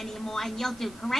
anymore and you'll do great.